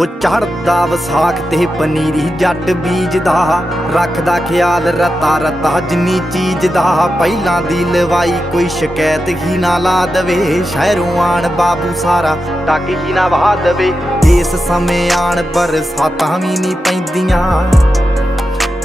ਉਹ ਚੜਦਾ ਵਸਾਖ ਤੇ ਪਨੀਰੀ ਜੱਟ ਬੀਜਦਾ। ਰੱਖਦਾ ਖਿਆਲ ਰਤਾ ਰਤਾ ਜਿੰਨੀ ਚੀਜ਼ ਦਾ। ਪਹਿਲਾਂ ਦੀ ਲਵਾਈ ਕੋਈ ਸ਼ਿਕਾਇਤ ਹੀ ਨਾ ਲਾ ਦਵੇ। ਸ਼ਹਿਰੋਂ ਆਣ ਬਾਬੂ ਸਾਰਾ ਟੱਕ ਹੀ ਨਾ ਵਾਹ ਦਵੇ। ਇਸ ਸਮੇਂ ਆਣ ਬਰਸਾਤਾਂ ਵੀ ਨਹੀਂ ਪੈਂਦੀਆਂ।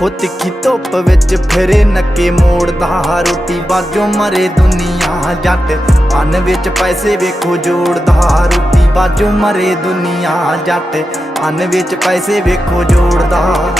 ਉਹ ਤਿੱਖੀ ਧੁੱਪ ਵਿੱਚ ਫਿਰੇ ਨੱਕੇ ਮੋੜਦਾ ਰੋਟੀ ਬਾਜੋ ਮਰੇ ਦੁਨੀਆ, ਜੱਟ ਅੰਨ ਵਿੱਚ ਪੈਸੇ ਵੇਖੋ ਜੋੜਦਾ ਰੋਟੀ ਬਾਜੋ ਮਰੇ ਦੁਨੀਆ, ਜੱਟ ਅੰਨ ਵਿੱਚ ਪੈਸੇ ਵੇਖੋ ਜੋੜਦਾ।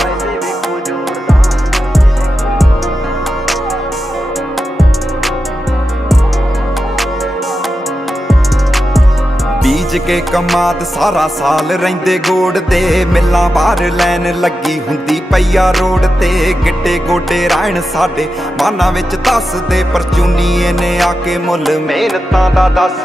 ਬੀਜ ਕੇ ਕਮਾਦ, ਸਾਰਾ ਸਾਲ ਰਹਿੰਦੇ ਗੋੜ ਤੇ। ਮਿੱਲਾਂ ਬਾਹਰ ਲੈਣ ਲੱਗੀ ਹੁੰਦੀ ਪਈਆ ਰੋਡ ਤੇ। ਗਿੱਟੇ ਗੋਡੇ ਰਹਿਣ ਸਾਡੇ ਮਾਨਾਂ ਵਿੱਚ ਦੱਸਦੇ ਪਰਚੂਨੀ ਨੇ ਆ ਕੇ ਮੁੱਲ। ਮਿਹਨਤਾਂ ਦਾ ਦੱਸ